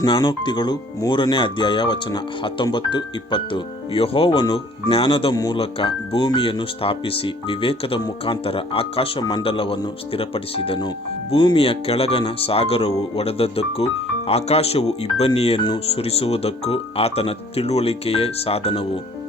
ಜ್ಞಾನೋಕ್ತಿಗಳು ಮೂರನೇ ಅಧ್ಯಾಯ ವಚನ ಹತ್ತೊಂಬತ್ತು ಇಪ್ಪತ್ತು. ಯಹೋವನು ಜ್ಞಾನದ ಮೂಲಕ ಭೂಮಿಯನ್ನು ಸ್ಥಾಪಿಸಿ ವಿವೇಕದ ಮುಖಾಂತರ ಆಕಾಶ ಮಂಡಲವನ್ನು ಸ್ಥಿರಪಡಿಸಿದನು. ಭೂಮಿಯ ಕೆಳಗನ ಸಾಗರವು ಒಡೆದದ್ದಕ್ಕೂ, ಆಕಾಶವು ಇಬ್ಬನಿಯನ್ನು ಸುರಿಸುವುದಕ್ಕೂ ಆತನ ತಿಳುವಳಿಕೆಯೇ ಸಾಧನವು.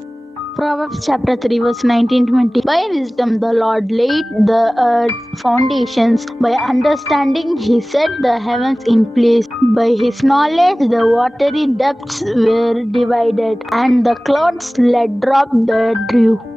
Proverbs chapter 3, verse 19 20. By wisdom the Lord laid the earth's foundations. By understanding he set the heavens in place. By his knowledge the watery depths were divided, and the clouds let drop the dew.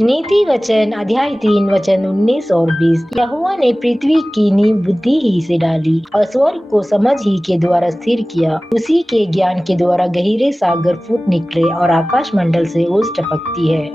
नीति वचन अध्याय तीन वचन उन्नीस और बीस यहुआ ने पृथ्वी की नींव बुद्धि ही से डाली और स्वर्ग को समझ ही के द्वारा स्थिर किया उसी के ज्ञान के द्वारा गहरे सागर फूट निकले और आकाश मंडल से ओस टपकती है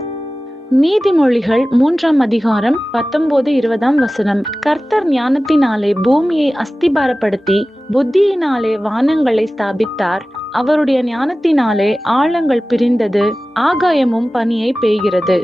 நீதிமொழிகள் மூன்றாம் அதிகாரம் பத்தொன்பது இருபதாம் வசனம் கர்த்தர் ஞானத்தினாலே பூமியை அஸ்திபாரப்படுத்தி புத்தியினாலே வானங்களை ஸ்தாபித்தார் அவருடைய ஞானத்தினாலே ஆழங்கள் பிரிந்தது ஆகாயமும் பனியை பெய்கிறது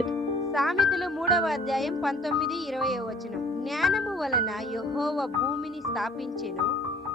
సామెతలు మూడవ అధ్యాయం పంతొమ్మిది ఇరవై వచనం. జ్ఞానము వలన యహోవ భూమిని స్థాపించెను.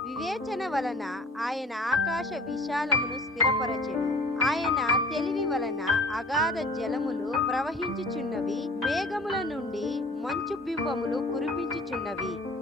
వివేచన వలన ఆయన ఆకాశ విశాలమును స్థిరపరచెను. ఆయన తెలివి వలన అగాధ జలములు ప్రవహించుచున్నవి. మేఘముల నుండి మంచు బింబములు కురిపించుచున్నవి.